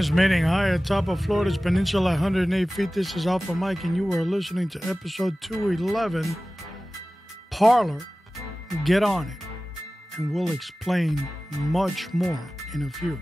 Transmitting high atop of Florida's peninsula, 108 feet. This is Alpha Mike, and you are listening to episode 211 Parler. Get on it, and we'll explain much more in a few.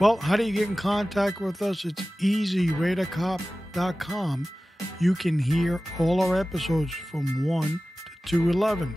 Well, how do you get in contact with us? It's easy, raidercop.com. You can hear all our episodes from 1 to 211.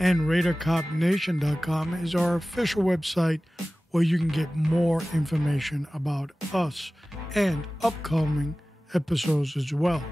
And raidercopnation.com is our official website where you can get more information about us and upcoming episodes as well.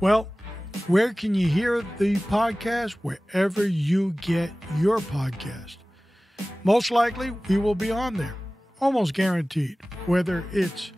Well, where can you hear the podcast? Wherever you get your podcast. Most likely, we will be on there, almost guaranteed, whether it's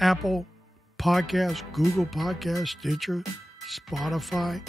Apple Podcast, Google Podcast, Stitcher, Spotify,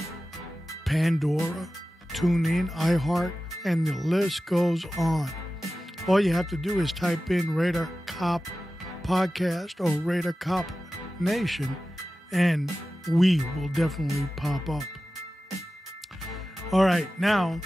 Pandora, TuneIn, iHeart, and the list goes on. All you have to do is type in Raider Cop Podcast or Raider Cop Nation, and we will definitely pop up. All right, now,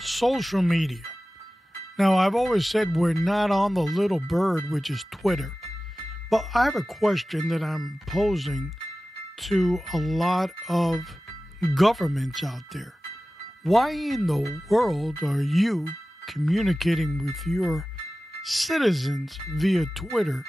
social media. Now, I've always said we're not on the little bird, which is Twitter. But I have a question that I'm posing to a lot of governments out there. Why in the world are you communicating with your citizens via Twitter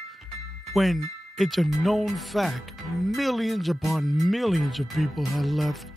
when it's a known fact millions upon millions of people have left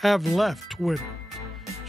have left Twitter.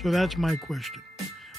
So that's my question.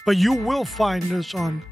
But you will find us on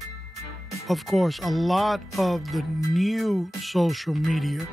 of course a lot of the new social media.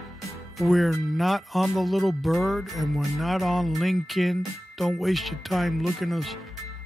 We're not on the little bird and we're not on LinkedIn. Don't waste your time looking us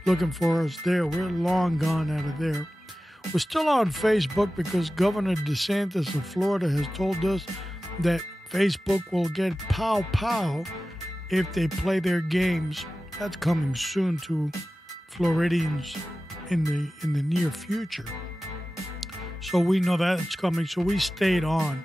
looking for us there. We're long gone out of there. We're still on Facebook because Governor DeSantis of Florida has told us that Facebook will get pow pow if they play their games. That's coming soon to Floridians in the in the near future. So we know that's coming. So we stayed on.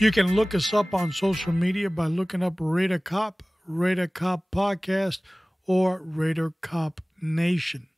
You can look us up on social media by looking up Raider Cop, Raider Cop Podcast, or Raider Cop Nation.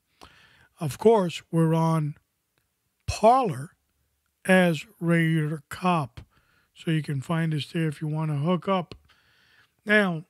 Of course, we're on Parler as Raider Cop. So you can find us there if you want to hook up. Now,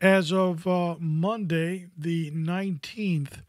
as of uh, Monday, the 19th,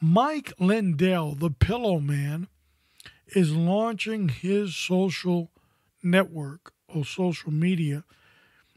Mike Lindell, the Pillow Man, is launching his social network or social media,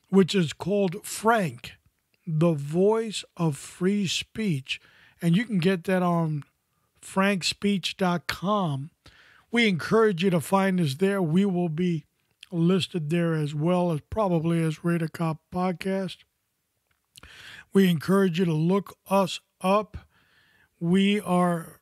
which is called Frank the voice of free speech. And you can get that on frankspeech.com. We encourage you to find us there. We will be listed there as well as probably as Raider Cop Podcast. We encourage you to look us up. We are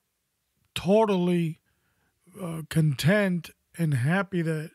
totally uh, content and happy that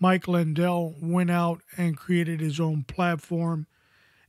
Mike Lindell went out and created his own platform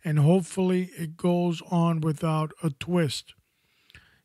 and hopefully it goes on without a twist.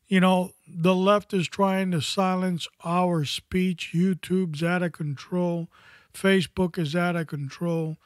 You know, the left is trying to silence our speech. YouTube's out of control. Facebook is out of control.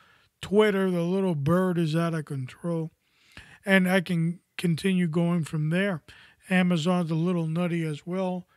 Twitter, the little bird, is out of control. And I can continue going from there. Amazon's a little nutty as well.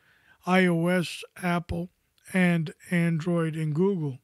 iOS, Apple, and Android and Google.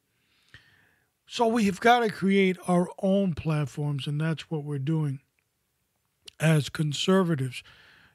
So we've got to create our own platforms, and that's what we're doing as conservatives.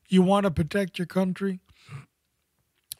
You want to protect your country?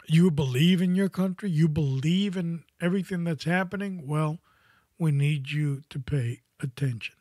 You believe in your country? You believe in everything that's happening? Well, we need you to pay attention.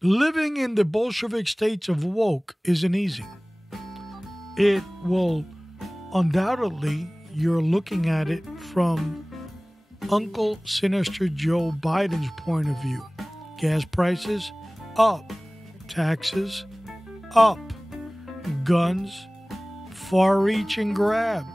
Living in the Bolshevik states of woke isn't easy. It will undoubtedly, you're looking at it from Uncle Sinister Joe Biden's point of view. Gas prices up, taxes up, guns far reach and grab.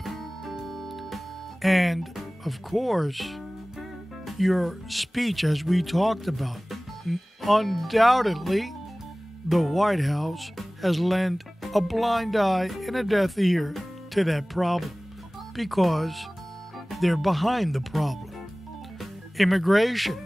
And of course, your speech, as we talked about, undoubtedly, the White House has lent a blind eye and a deaf ear to that problem because they're behind the problem immigration,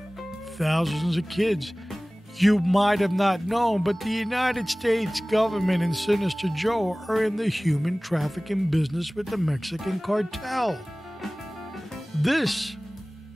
thousands of kids. You might have not known, but the United States government and Sinister Joe are in the human trafficking business with the Mexican cartel. This,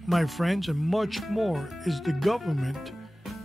my friends, and much more is the government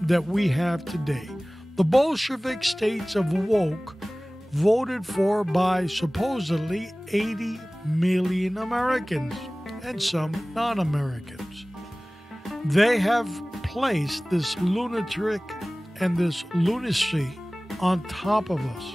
that we have today. The Bolshevik states of woke voted for by supposedly 80 million Americans and some non Americans. They have placed this lunatic and this lunacy on top of us.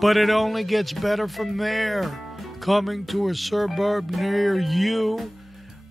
But it only gets better from there. Coming to a suburb near you,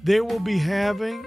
they will be having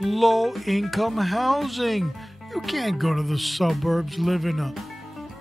low income housing. You can't go to the suburbs, live in a,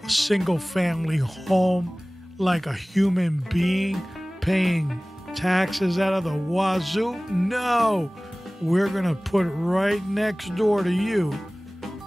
single family home like a human being, paying taxes out of the wazoo. No, we're going to put right next door to you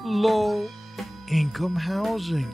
low income housing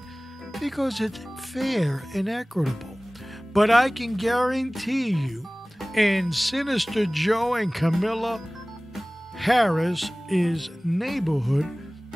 because it's fair and equitable. But I can guarantee you, in Sinister Joe and Kamala Harris is neighborhood,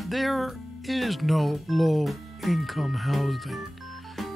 there is no low income housing.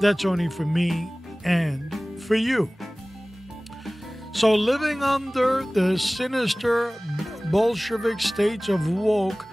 That's only for me and for you. So, living under the sinister Bolshevik states of woke,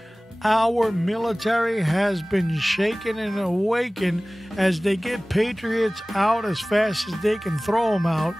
our military has been shaken and awakened as they get patriots out as fast as they can throw them out,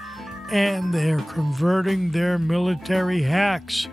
and they're converting their military hacks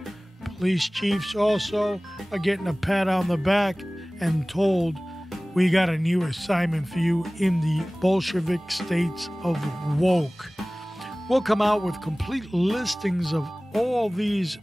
police chiefs also are getting a pat on the back and told, We got a new assignment for you in the Bolshevik states of woke. We'll come out with complete listings of all these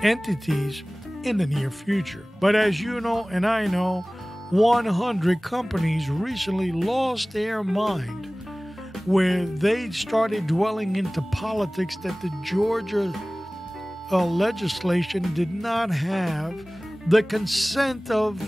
entities in the near future. But as you know, and I know, 100 companies recently lost their mind where they started dwelling into politics that the Georgia uh, legislation did not have the consent of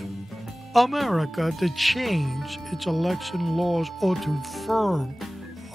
America to change its election laws or to firm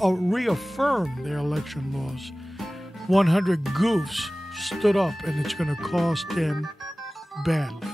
or reaffirm their election laws. 100 goofs stood up, and it's going to cost them badly.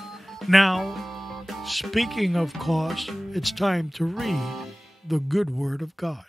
Now, speaking of cost, it's time to read the good word of God.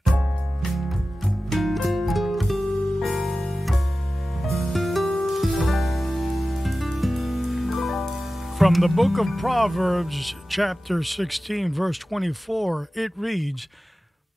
From the book of Proverbs, chapter 16, verse 24, it reads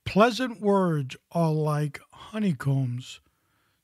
Pleasant words are like honeycombs,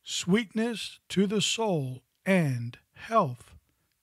sweetness to the soul, and health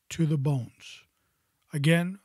to the bones. Again,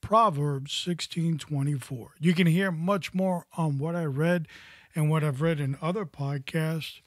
Proverbs 16:24. You can hear much more on what I read and what I've read in other podcasts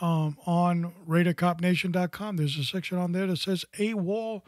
um, on RaiderCopNation.com. There's a section on there that says AWOL,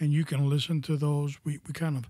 and you can listen to those. We, we kind of,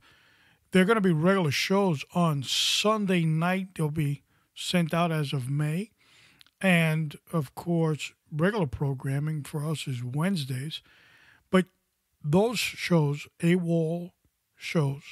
they're going to be regular shows on Sunday night. They'll be sent out as of May. And of course, regular programming for us is Wednesdays. But those shows, AWOL shows,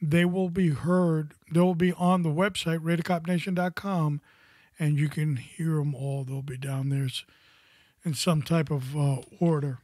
they will be heard. They will be on the website, RaiderCopNation.com, and you can hear them all. They'll be down there in some type of uh, order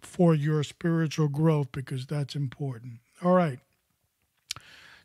for your spiritual growth because that's important. All right.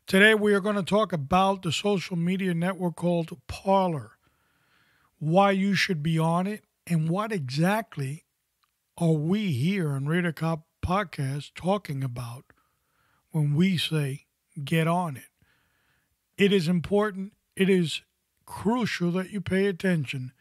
Today we are going to talk about the social media network called Parler, why you should be on it, and what exactly are we here on Raider Cop Podcast talking about when we say get on it. It is important, it is crucial that you pay attention.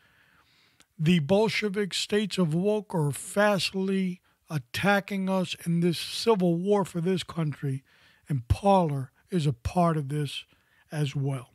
The Bolshevik states of woke are fastly attacking us in this civil war for this country, and Parler is a part of this as well.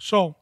So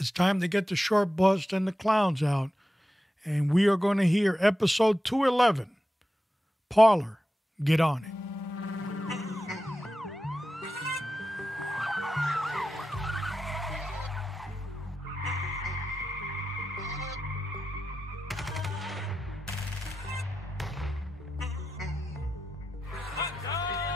it's time to get the short bust and the clowns out, and we are going to hear episode 211 Parler. get on it.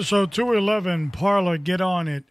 Episode 211, Parler, get on it.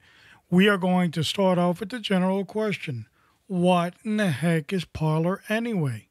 We are going to start off with the general question What in the heck is Parler anyway?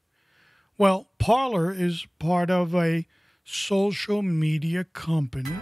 Well, Parler is part of a social media company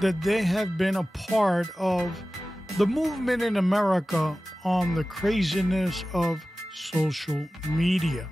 that they have been a part of the movement in America on the craziness of social media.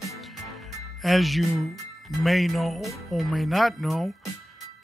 As you may know or may not know,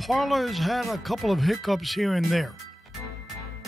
Parler has had a couple of hiccups here and there.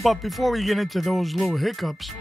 But before we get into those little hiccups,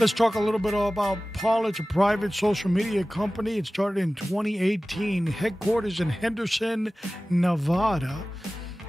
let's talk a little bit about Parler. It's a private social media company. It started in 2018, headquarters in Henderson, Nevada.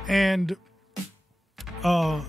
And uh,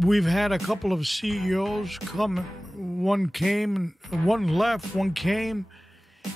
we've had a couple of CEOs come. One came, one left, one came.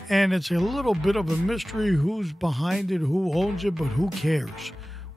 And it's a little bit of a mystery who's behind it, who owns it, but who cares?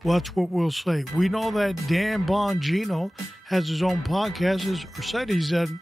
That's what we'll say. We know that Dan Bongino has his own podcast. As said, he's an,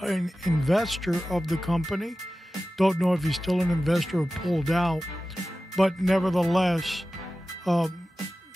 an investor of the company. Don't know if he's still an investor or pulled out, but nevertheless, uh,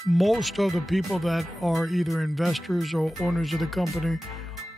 most of the people that are either investors or owners of the company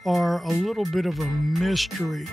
are a little bit of a mystery.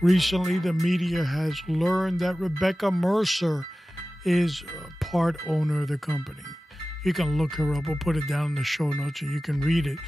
Recently, the media has learned that Rebekah Mercer is part owner of the company. You can look her up. We'll put it down in the show notes and you can read it.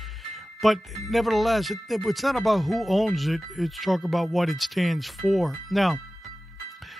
But nevertheless, it, it's not about who owns it, it's talk about what it stands for. Now,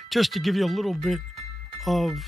just to give you a little bit of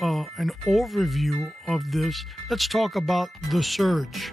uh, an overview of this, let's talk about the surge.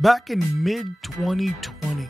Back in mid 2020,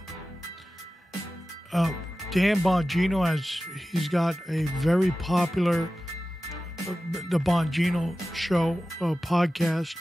uh, Dan Bongino has he's got a very popular the Bongino Show uh, podcast.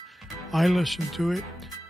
I listened to it,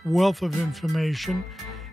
wealth of information,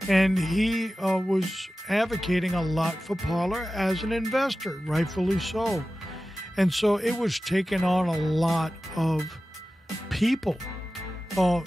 and he uh, was advocating a lot for Parler as an investor, rightfully so. And so it was taking on a lot of people. Uh,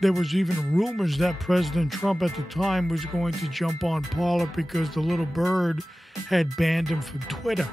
there was even rumors that President Trump at the time was going to jump on Parler because the little bird had banned him from Twitter.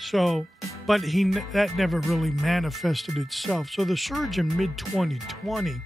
So, but he that never really manifested itself. So the surge in mid 2020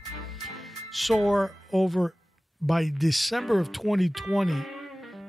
saw over by December of 2020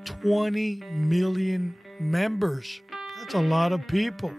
20 million members. That's a lot of people.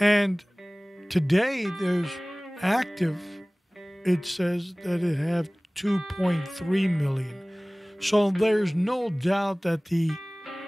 And today there's active it says that it have 2.3 million. So there's no doubt that the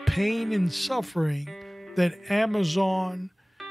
pain and suffering that Amazon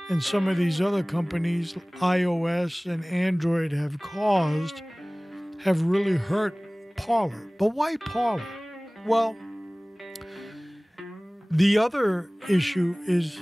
and some of these other companies, iOS and Android, have caused have really hurt Parler. But why Parler? Well, the other issue is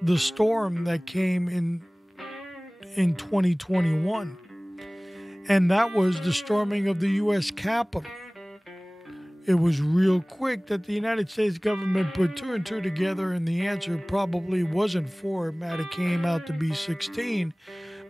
the storm that came in in 2021. And that was the storming of the US Capitol it was real quick that the United States government put two and two together, and the answer probably wasn't four. It might came out to be 16.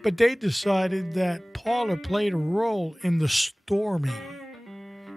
But they decided that Parler played a role in the storming.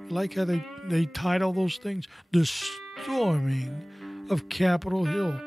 like how they, they title those things? The storming of Capitol Hill.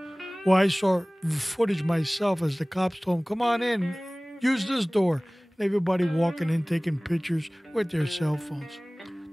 Well, I saw footage myself as the cops told come on in, use this door. And everybody walking in taking pictures with their cell phones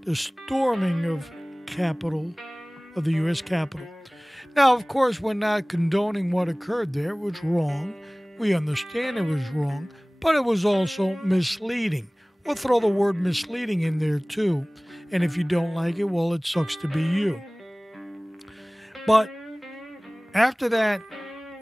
the storming of Capitol, of the U.S. Capitol. Now, of course, we're not condoning what occurred there. It was wrong. We understand it was wrong, but it was also misleading. We'll throw the word misleading in there too. And if you don't like it, well, it sucks to be you. But after that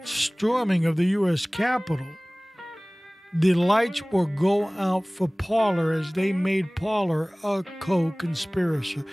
storming of the U.S. Capitol, the lights will go out for Parler as they made Parler a co conspirator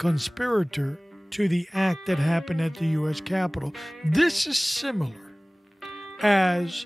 conspirator to the act that happened at the U.S. Capitol. This is similar as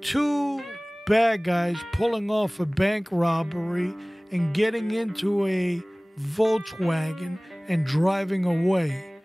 two bad guys pulling off a bank robbery and getting into a Volkswagen and driving away.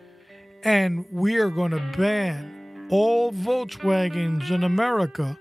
And we are going to ban all Volkswagens in America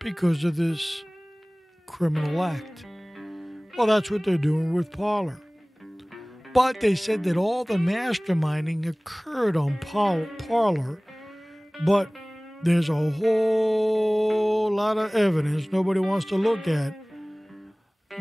because of this criminal act. Well, that's what they're doing with Parler. But they said that all the masterminding occurred on Parler, but there's a whole lot of evidence nobody wants to look at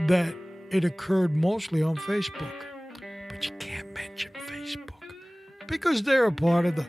that it occurred mostly on Facebook. But you can't mention Facebook because they're a part of the.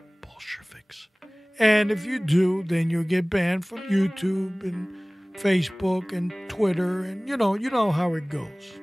And if you do, then you'll get banned from YouTube and Facebook and Twitter and you know, you know how it goes.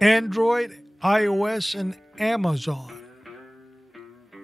Android, iOS and Amazon.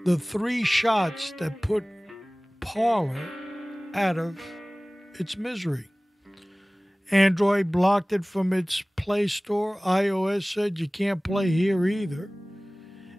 The three shots that put Parler out of its misery. Android blocked it from its Play Store. iOS said you can't play here either.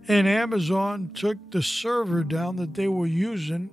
And Amazon took the server down that they were using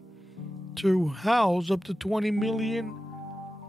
to house up to 20 million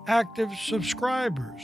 active subscribers.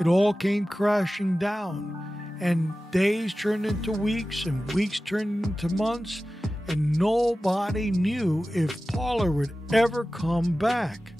It all came crashing down, and days turned into weeks, and weeks turned into months, and nobody knew if Parler would ever come back.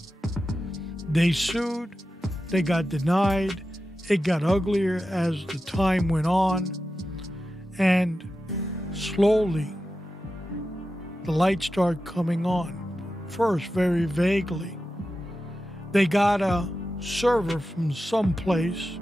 They sued, they got denied, it got uglier as the time went on, and slowly the lights start coming on. First, very vaguely. They got a server from someplace,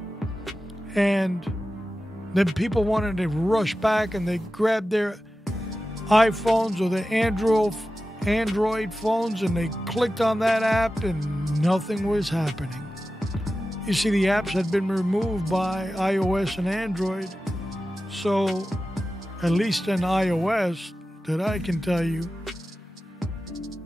and then people wanted to rush back and they grabbed their iPhones or their Android Android phones and they clicked on that app and nothing was happening. You see, the apps had been removed by iOS and Android, so at least in iOS, that I can tell you,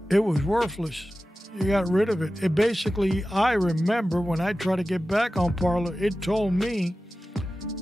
it was worthless. You got rid of it. It basically, I remember when I tried to get back on Parler, it told me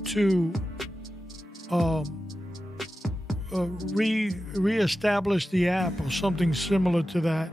to um, uh, re reestablish the app or something similar to that,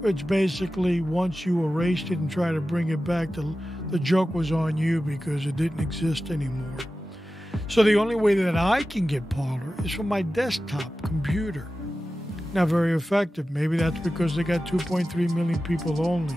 which basically once you erased it and try to bring it back, the the joke was on you because it didn't exist anymore. So the only way that I can get Parler is from my desktop computer. Not very effective. Maybe that's because they got 2.3 million people only.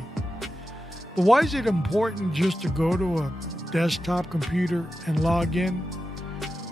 But why is it important just to go to a desktop computer and log in?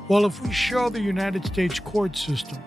Well, if we show the United States court system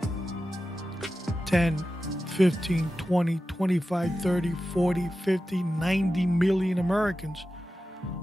10, 15, 20, 25, 30, 40, 50, 90 million Americans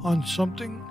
on something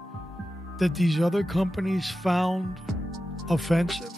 that these other companies found offensive,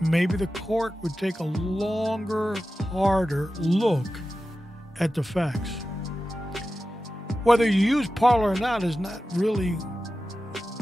maybe the court would take a longer, harder look at the facts. Whether you use Parler or not is not really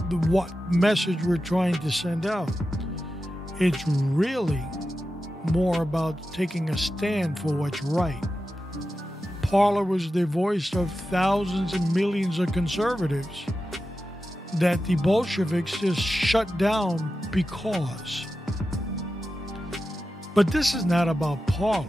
the what message we're trying to send out. It's really more about taking a stand for what's right. Parler was the voice of thousands and millions of conservatives that the Bolsheviks just shut down because. But this is not about Parler.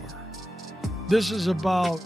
This is about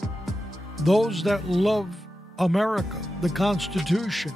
those that love America, the Constitution,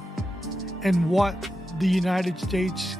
and what the United States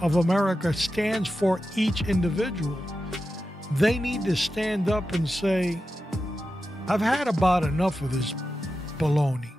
of America stands for each individual. They need to stand up and say, I've had about enough of this baloney.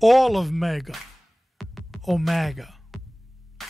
All of Mega, Omega,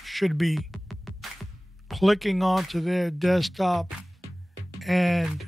should be clicking onto their desktop and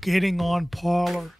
getting on Parler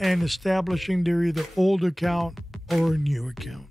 and establishing their either old account or a new account.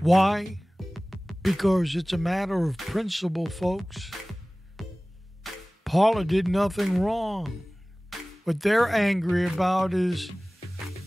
Why? Because it's a matter of principle, folks. Parler did nothing wrong. What they're angry about is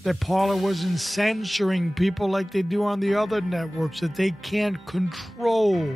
that Parler wasn't censoring people like they do on the other networks that they can't control.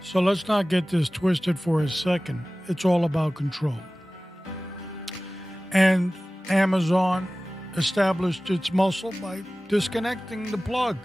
So let's not get this twisted for a second. It's all about control. And Amazon established its muscle by disconnecting the plug.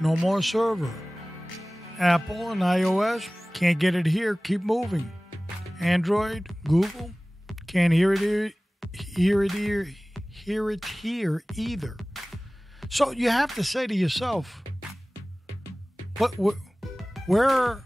No more server. Apple and iOS can't get it here, keep moving. Android, Google, can't hear it here, hear it here, hear it here either. So you have to say to yourself, what, where,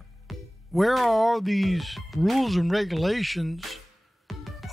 where are these rules and regulations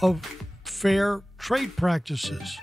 of fair trade practices?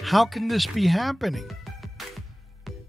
How can this be happening?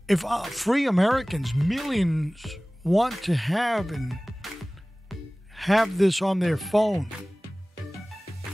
If uh, free Americans, millions, want to have and have this on their phone,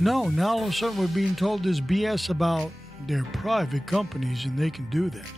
No, now all of a sudden we're being told this BS about their private companies and they can do that.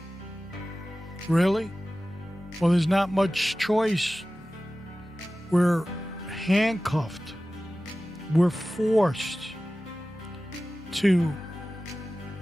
Really? Well, there's not much choice. We're handcuffed. We're forced to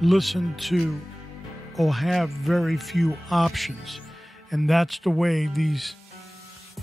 listen to or have very few options. And that's the way these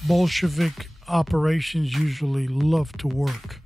Bolshevik operations usually love to work,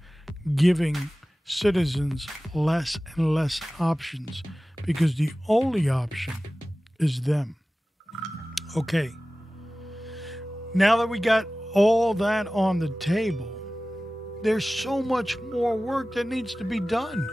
giving citizens less and less options because the only option is them. Okay. Now that we got all that on the table, there's so much more work that needs to be done.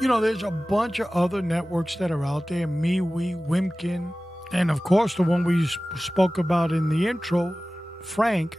You know, there's a bunch of other networks that are out there MeWe, Wimkin, and of course, the one we spoke about in the intro, Frank,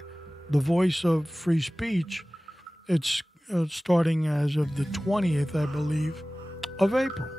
the voice of free speech. It's uh, starting as of the 20th, I believe, of April.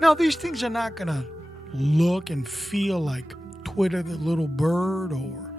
Now, these things are not going to look and feel like Twitter, the little bird, or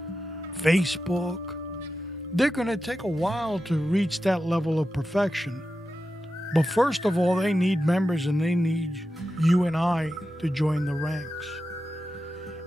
Facebook. They're going to take a while to reach that level of perfection. But first of all, they need members and they need you and I to join the ranks.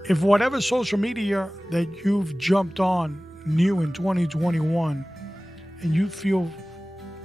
If whatever social media that you've jumped on new in 2021 and you feel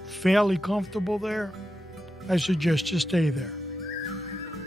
fairly comfortable there, I suggest you stay there.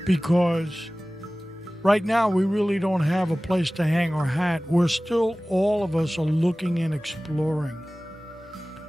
Because right now we really don't have a place to hang our hat. We're still, all of us are looking and exploring.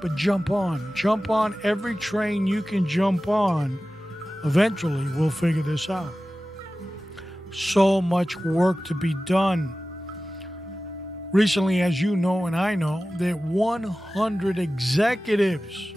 But jump on, jump on every train you can jump on. Eventually, we'll figure this out. So much work to be done. Recently, as you know and I know, that 100 executives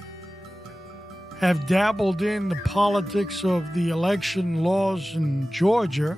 have dabbled in the politics of the election laws in Georgia,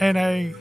and I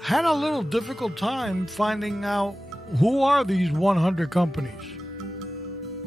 had a little difficult time finding out who are these 100 companies.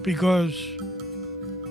Because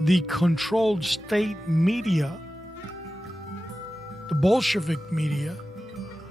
the controlled state media, the Bolshevik media,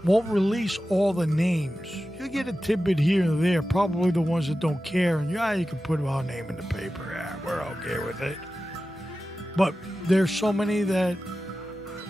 won't release all the names. You'll get a tidbit here and there, probably the ones that don't care, and yeah, you can put our name in the paper. Yeah, we're okay with it. But there's so many that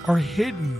are hidden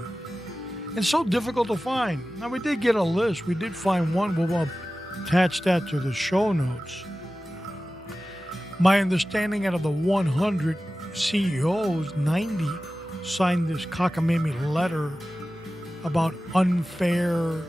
and so difficult to find. Now we did get a list. We did find one. We'll attach that to the show notes. My understanding out of the 100 CEOs, 90 signed this cockamamie letter about unfair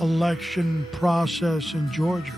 election process in Georgia.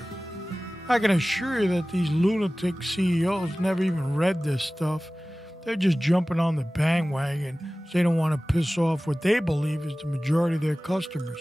I can assure you that these lunatic CEOs never even read this stuff. They're just jumping on the bandwagon. They don't want to piss off what they believe is the majority of their customers.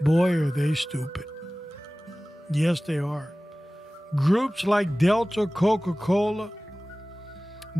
Boy, are they stupid. Yes, they are. Groups like Delta, Coca Cola.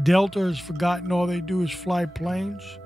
Delta has forgotten all they do is fly planes.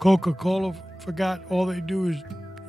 Coca Cola forgot all they do is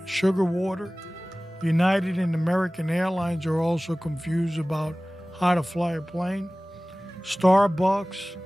sugar water. United and American Airlines are also confused about how to fly a plane. Starbucks,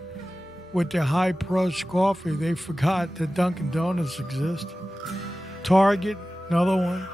with their high priced coffee, they forgot that Dunkin' Donuts exist. Target, another one,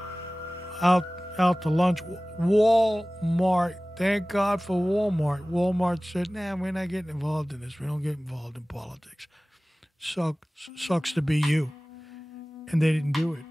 out out to lunch. Walmart, thank God for Walmart. Walmart said, "Nah, we're not getting involved in this. We don't get involved in politics." Sucks, sucks to be you, and they didn't do it.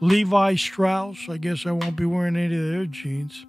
Levi Strauss, I guess I won't be wearing any of their jeans.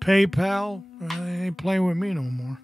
PayPal, they ain't playing with me no more.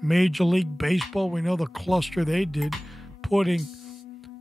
Major League Baseball, we know the cluster they did, putting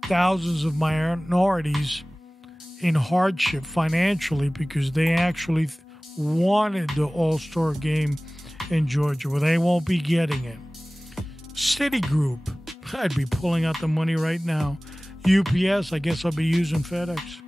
thousands of minorities in hardship financially because they actually wanted the All Star game in Georgia, where they won't be getting it. Citigroup, I'd be pulling out the money right now. UPS, I guess I'll be using FedEx.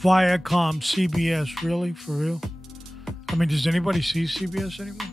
Viacom, CBS, really? For real? I mean, does anybody see CBS anymore?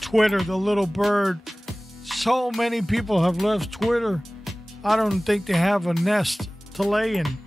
Twitter, the little bird. So many people have left Twitter. I don't think they have a nest to lay in.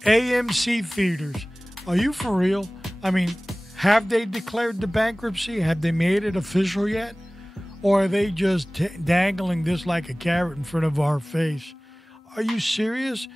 AMC theaters. Are you for real? I mean, have they declared the bankruptcy? Have they made it official yet? Or are they just t- dangling this like a carrot in front of our face? Are you serious?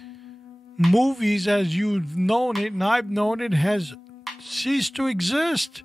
Movies, as you've known it and I've known it, has ceased to exist.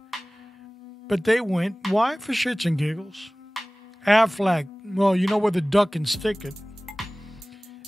but they went. Why? For shits and giggles. Aflac, well, you know where the duck and stick it.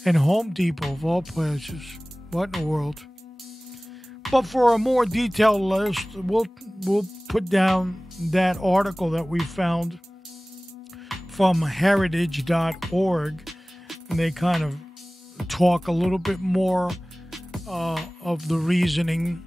And Home Depot, of all places. What in the world? But for a more detailed list, we'll we'll put down that article that we found from heritage.org and they kind of talk a little bit more uh, of the reasoning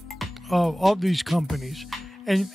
of, of these companies. And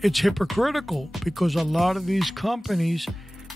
it's hypocritical because a lot of these companies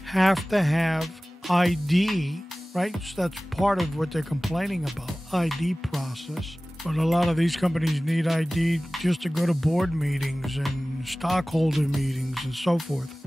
have to have ID, right? So that's part of what they're complaining about ID process. But a lot of these companies need ID just to go to board meetings and stockholder meetings and so forth.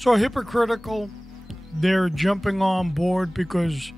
So hypocritical. They're jumping on board because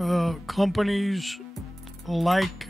uh, companies like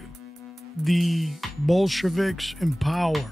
the Bolsheviks in power.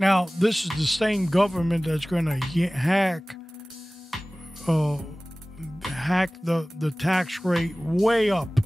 Now, this is the same government that's going to hack uh, hack the, the tax rate way up.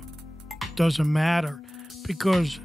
Doesn't matter because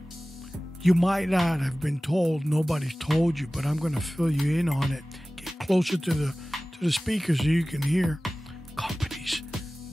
you might not have been told. Nobody's told you, but I'm going to fill you in on it. Get closer to the to the speaker so you can hear. Companies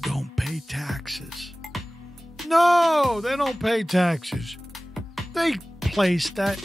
don't pay taxes. No, they don't pay taxes. They place that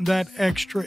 that extra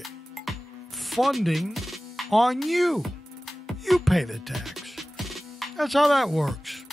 funding on you. You pay the tax. That's how that works.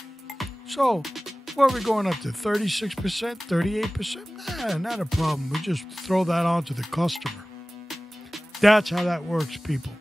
So, what are we going up to? 36%, 38%? Nah, not a problem. We just throw that on to the customer. That's how that works, people.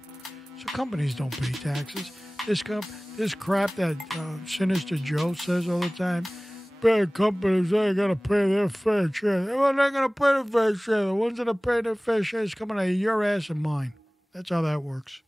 Companies don't pay taxes. This comp- this crap that uh, Sinister Joe says all the time bad companies ain't gonna pay their fair share. Well, they're gonna pay their fair share. The ones that are paying their fair share is coming out of your ass and mine. That's how that works.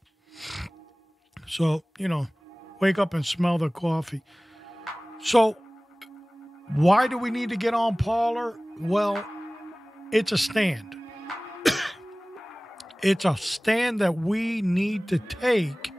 So, you know, wake up and smell the coffee. So, why do we need to get on Parler? Well, it's a stand. It's a stand that we need to take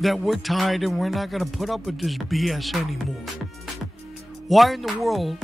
that we're tired and we're not going to put up with this BS anymore. Why in the world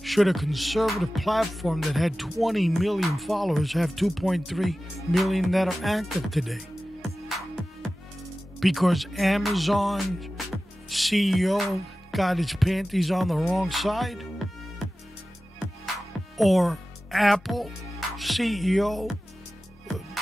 should a conservative platform that had 20 million followers have 2.3 million that are active today? Because Amazon CEO got his panties on the wrong side? Or Apple CEO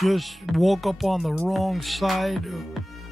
just woke up on the wrong side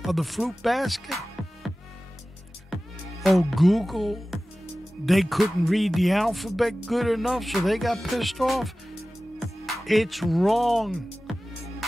of the fruit basket? Oh, Google they couldn't read the alphabet good enough, so they got pissed off. It's wrong.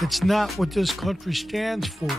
It's not what this country stands for.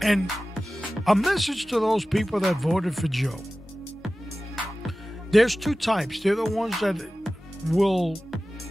And a message to those people that voted for Joe. There's two types. They're the ones that will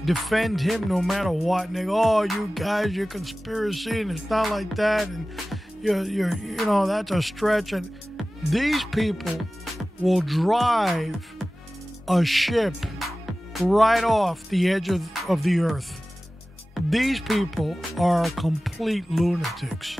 defend him no matter what. And they go, oh, you guys, you're conspiracy, and it's not like that. And you're, you're, you know, that's a stretch. And these people will drive a ship right off the edge of, of the earth. These people are complete lunatics.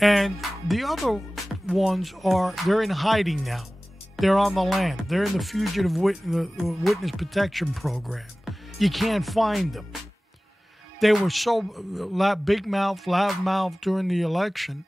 And the other ones are, they're in hiding now. They're on the land. They're in the Fugitive Witness Protection Program. You can't find them. They were so big mouth, loud mouth during the election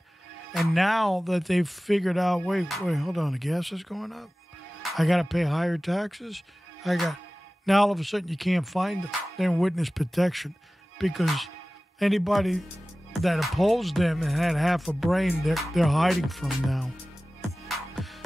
and now that they've figured out, wait, wait, hold on, the gas is going up. I got to pay higher taxes. I got now all of a sudden you can't find them. They're in witness protection because anybody that opposed them and had half a brain, they're they're hiding from now.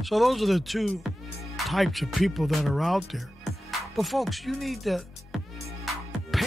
So those are the two types of people that are out there. But folks, you need to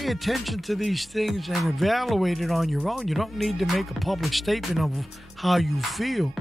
pay attention to these things and evaluate it on your own. You don't need to make a public statement of how you feel.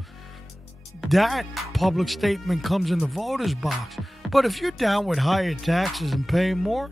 That public statement comes in the voter's box. But if you're down with higher taxes and paying more,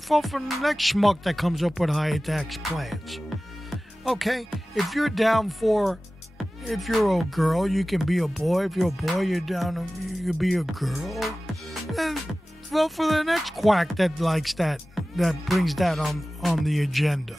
vote for the next schmuck that comes up with higher tax plans. Okay? If you're down for, if you're a girl, you can be a boy. If you're a boy, you're down, you can be a girl. Then vote for the next quack that likes that that brings that on on the agenda.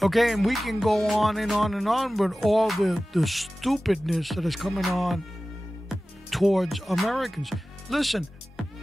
Okay, and we can go on and on and on with all the, the stupidness that is coming on towards Americans. Listen,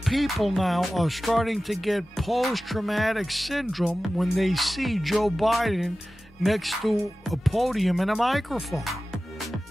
people now are starting to get post traumatic syndrome when they see Joe Biden next to a podium and a microphone.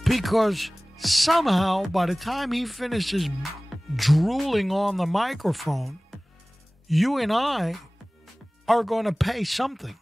Because somehow, by the time he finishes drooling on the microphone, you and I are going to pay something.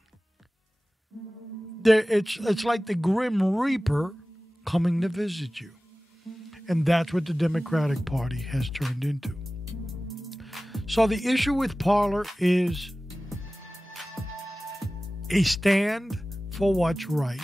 There, it's, it's like the Grim Reaper coming to visit you. And that's what the Democratic Party has turned into. So the issue with Parler is a stand for what's right.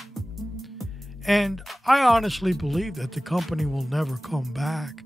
And I honestly believe that the company will never come back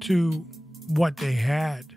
to what they had.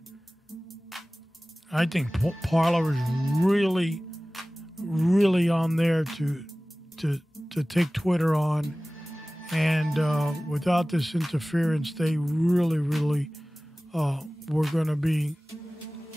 I think Parler is really, really on there to to to take Twitter on, and uh, without this interference, they really, really uh, were going to be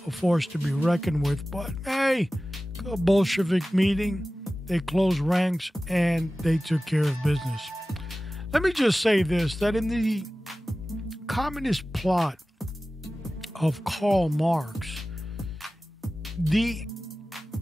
a force to be reckoned with. But hey, a Bolshevik meeting, they closed ranks and they took care of business. Let me just say this: that in the communist plot of Karl Marx, the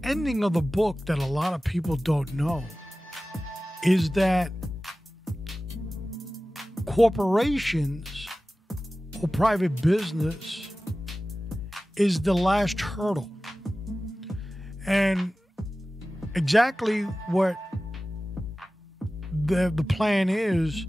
ending of the book that a lot of people don't know is that corporations or private business is the last hurdle. And exactly what the, the plan is,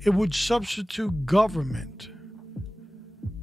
it would substitute government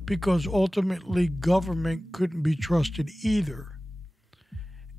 because ultimately government couldn't be trusted either.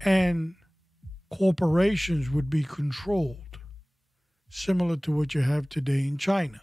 And corporations would be controlled, similar to what you have today in China.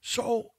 So,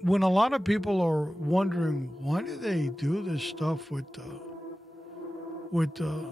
when a lot of people are wondering why do they do this stuff with uh, with uh,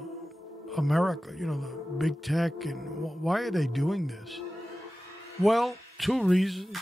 America, you know, the big tech, and why are they doing this? Well, two reasons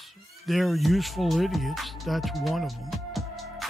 they're useful idiots. That's one of them.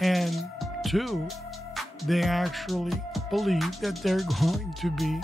And two, they actually believe that they're going to be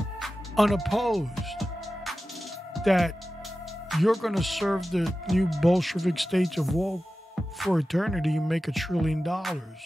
unopposed, that you're going to serve the new Bolshevik states of war for eternity and make a trillion dollars.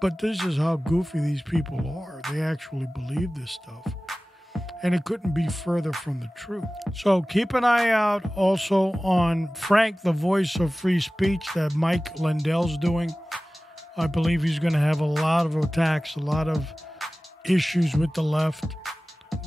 But this is how goofy these people are. They actually believe this stuff and it couldn't be further from the truth. So keep an eye out also on Frank, the voice of free speech that Mike Lindell's doing. I believe he's going to have a lot of attacks, a lot of issues with the left.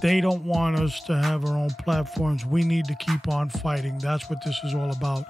They don't want us to have our own platforms. We need to keep on fighting. That's what this is all about.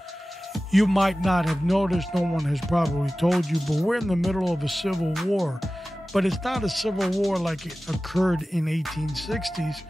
You might not have noticed, no one has probably told you, but we're in the middle of a civil war. But it's not a civil war like it occurred in 1860s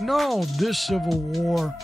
no, this civil war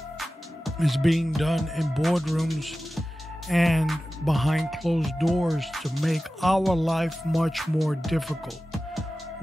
is being done in boardrooms and behind closed doors to make our life much more difficult.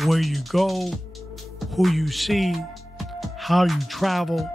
Where you go, who you see, how you travel,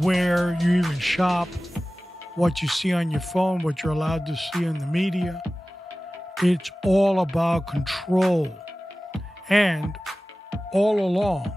where you even shop, what you see on your phone, what you're allowed to see in the media. It's all about control. And all along,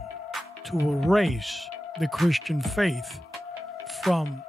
to erase the Christian faith from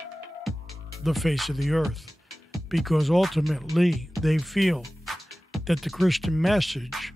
the face of the earth because ultimately they feel that the Christian message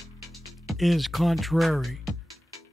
is contrary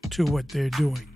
to what they're doing.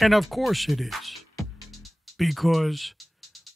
And of course it is, because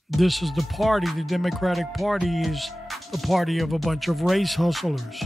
this is the party, the Democratic Party is the party of a bunch of race hustlers,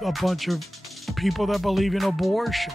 a bunch of people that believe in abortion,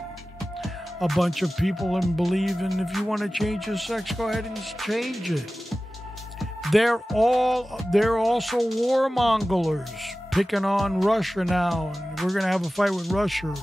a bunch of people and believe in if you want to change your sex, go ahead and change it. They're all they're also warmongers, picking on Russia now, and we're gonna have a fight with Russia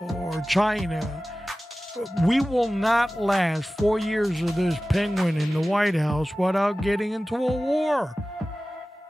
or, or China. We will not last four years of this penguin in the White House without getting into a war.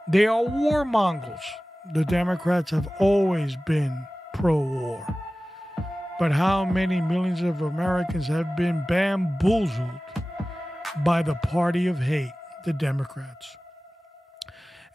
They are warmongers. The Democrats have always been pro war. But how many millions of Americans have been bamboozled by the party of hate, the Democrats?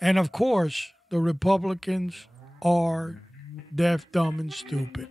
And of course, the Republicans are deaf, dumb, and stupid.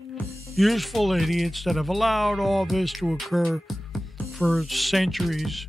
Useful idiots that have allowed all this to occur for centuries.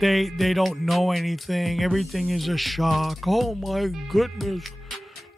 They they don't know anything. Everything is a shock. Oh my goodness.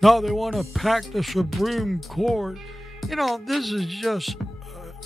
Now they want to pack the Supreme Court. You know, this is just, uh,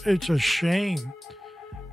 it's a shame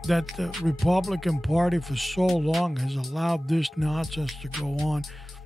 that the Republican Party for so long has allowed this nonsense to go on.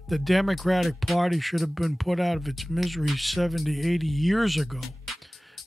The Democratic Party should have been put out of its misery 70, 80 years ago.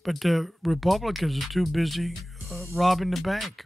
But the Republicans are too busy uh, robbing the bank.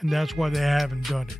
And that's why they haven't done it.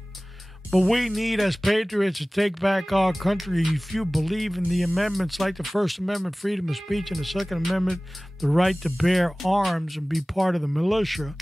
But we need, as patriots, to take back our country. If you believe in the amendments like the First Amendment, freedom of speech, and the Second Amendment, the right to bear arms and be part of the militia,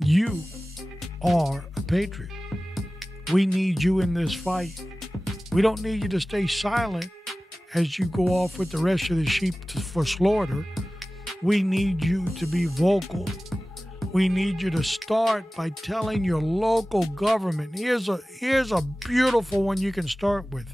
you are a patriot. We need you in this fight. We don't need you to stay silent as you go off with the rest of the sheep to, for slaughter. We need you to be vocal we need you to start by telling your local government. Here's a here's a beautiful one you can start with.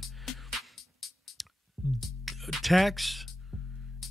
Text,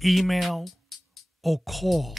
email, or call,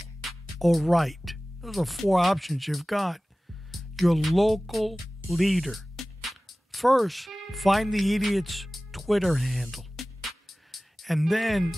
or write. Those are four options you've got. Your local leader. First, find the idiot's Twitter handle. And then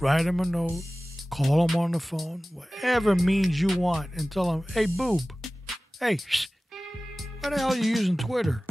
write him a note Call them on the phone, whatever means you want, and tell them, hey, boob, hey, shh, why the hell are you using Twitter?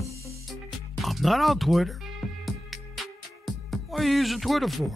I'm not on Twitter. What are you using Twitter for?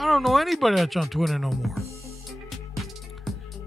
I don't know anybody that's on Twitter no more.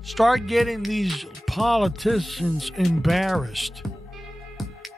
Start getting these politicians embarrassed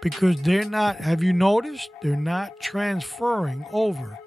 because they're not, have you noticed? They're not transferring over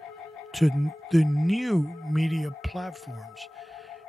to the new media platforms.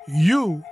You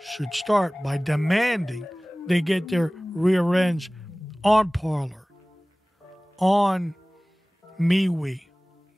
should start by demanding they get their rear ends on Parler, on MeWe,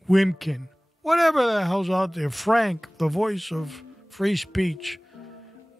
Wimkin, whatever the hell's out there, Frank, the voice of free speech.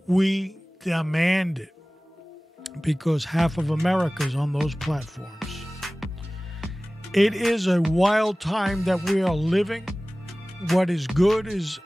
We demand it because half of America is on those platforms. It is a wild time that we are living what is good is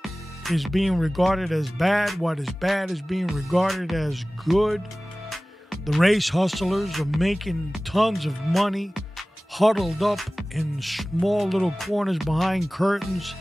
is being regarded as bad, what is bad is being regarded as good. The race hustlers are making tons of money, huddled up in small little corners behind curtains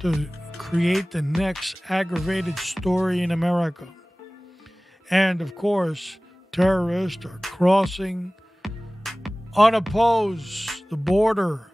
to create the next aggravated story in America. And of course, terrorists are crossing unopposed the border.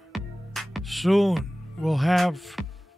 Soon we'll have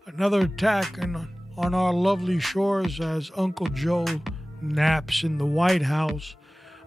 another attack on, on our lovely shores as Uncle Joe naps in the White House.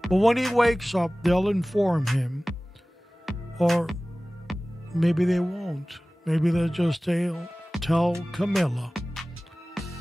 But when he wakes up, they'll inform him. Or maybe they won't. Maybe they'll just tell, tell Kamala.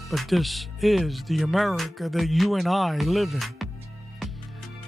But this is the America that you and I live in.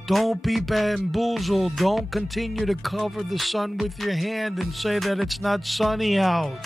Don't be bamboozled. Don't continue to cover the sun with your hand and say that it's not sunny out.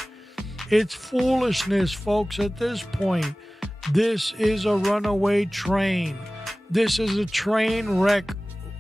It's foolishness, folks, at this point. This is a runaway train. This is a train wreck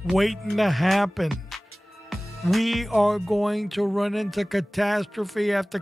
waiting to happen. We are going to run into catastrophe after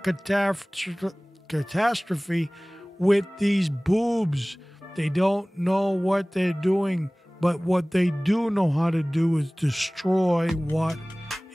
catastrophe with these boobs. They don't know what they're doing, but what they do know how to do is destroy what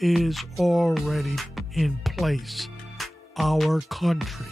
is already in place our country.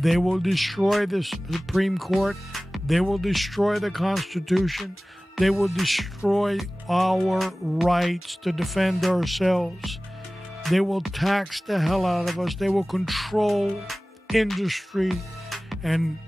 They will destroy the Supreme Court. They will destroy the Constitution. They will destroy our rights to defend ourselves. They will tax the hell out of us. They will control industry. And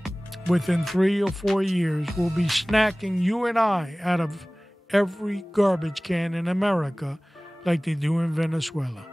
within three or four years, we'll be snacking you and I out of every garbage can in America like they do in Venezuela.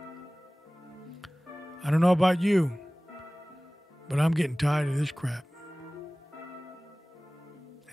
I don't know about you, but I'm getting tired of this crap.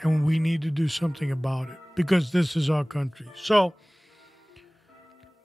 And we need to do something about it because this is our country. So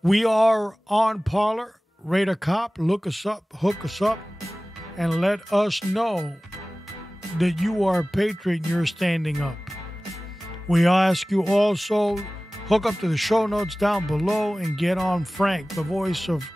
we are on Parler. Rate a cop, look us up, hook us up, and let us know that you are a patriot you're standing up. We ask you also hook up to the show notes down below and get on Frank, the voice of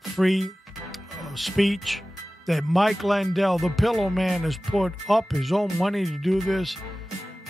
free uh, speech that Mike Lindell, the Pillow Man, has put up his own money to do this.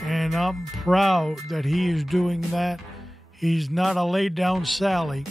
And I'm proud that he is doing that. He's not a laid down Sally.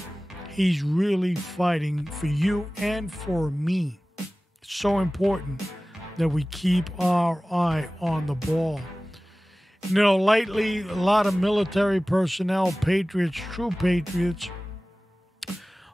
He's really fighting for you and for me. It's so important that we keep our eye on the ball. You know, lately, a lot of military personnel, patriots, true patriots,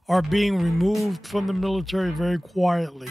are being removed from the military very quietly.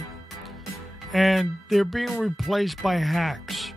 And they're being replaced by hacks.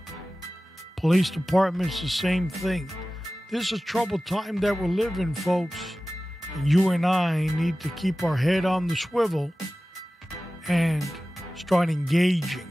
Police departments, the same thing. This is troubled time that we're living, folks. And you and I need to keep our head on the swivel and start engaging.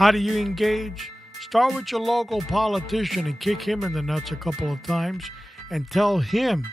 How do you engage? Start with your local politician and kick him in the nuts a couple of times and tell him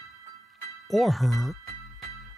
or her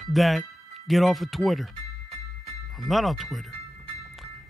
that get off of Twitter. I'm not on Twitter.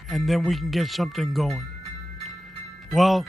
And then we can get something going. Well,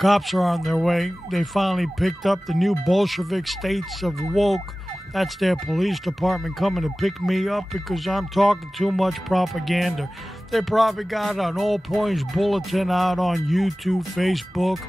cops are on their way. They finally picked up the new Bolshevik states of woke. That's their police department coming to pick me up because I'm talking too much propaganda. They probably got an all points bulletin out on YouTube, Facebook,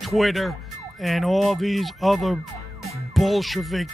Twitter, and all these other Bolshevik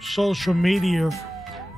social media.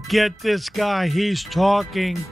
Get this guy, he's talking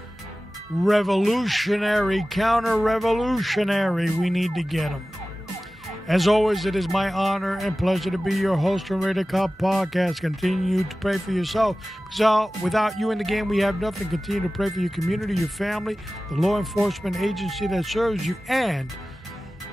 revolutionary, counter revolutionary. We need to get him. As always, it is my honor and pleasure to be your host on Raider Cop Podcast. Continue to pray for yourself. So, without you in the game, we have nothing. Continue to pray for your community, your family, the law enforcement agency that serves you, and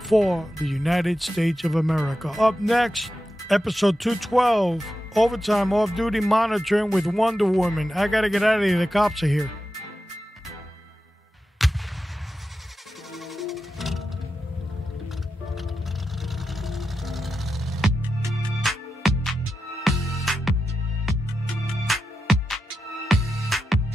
for the United States of America. Up next, episode 212 Overtime Off Duty Monitoring with Wonder Woman. I got to get out of here. The cops are here.